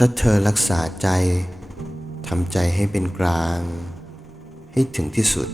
ถ้าเธอรักษาใจทำใจให้เป็นกลาง ให้ถึงที่สุด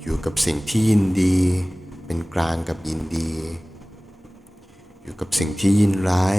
อยู่กับสิ่งที่ยินดี เป็นกลางกับยินดี อยู่กับสิ่งที่ยินร้าย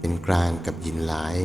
เป็นกลางกับยินร้าย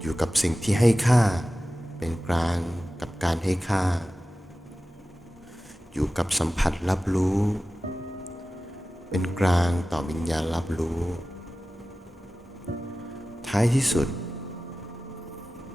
อยู่กับสิ่งที่ให้ค่า เป็นกลางกับการให้ค่า อยู่กับสัมผัสรับรู้ เป็นกลางต่อวิญญาณรับรู้ ท้ายที่สุด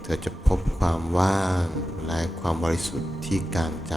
เธอจะพบความว่างและความบริสุทธิ์ที่กลางใจ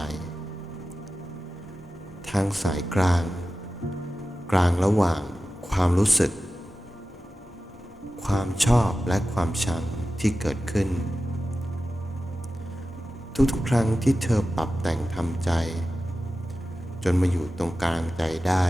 ทางสายกลาง กลางระหว่างความรู้สึก ความชอบและความชังที่เกิดขึ้น ทุกๆครั้งที่เธอปรับแต่งทำใจ จนมาอยู่ตรงกลางใจได้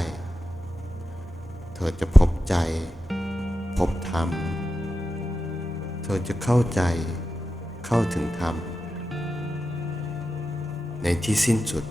เธอจะพบใจ พบธรรม เธอจะเข้าใจเข้าถึงธรรม ในที่สิ้นสุด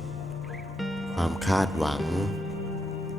ความคาดหวัง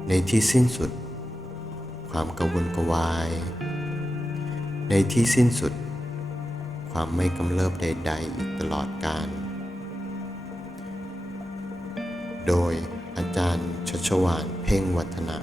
ในที่สิ้นสุด ความกังวลกวาย ในที่สิ้นสุด ความไม่กำเริบใด ๆ อีกตลอดกาลโดยอาจารย์ชัชวานเพ่งวัฒนะ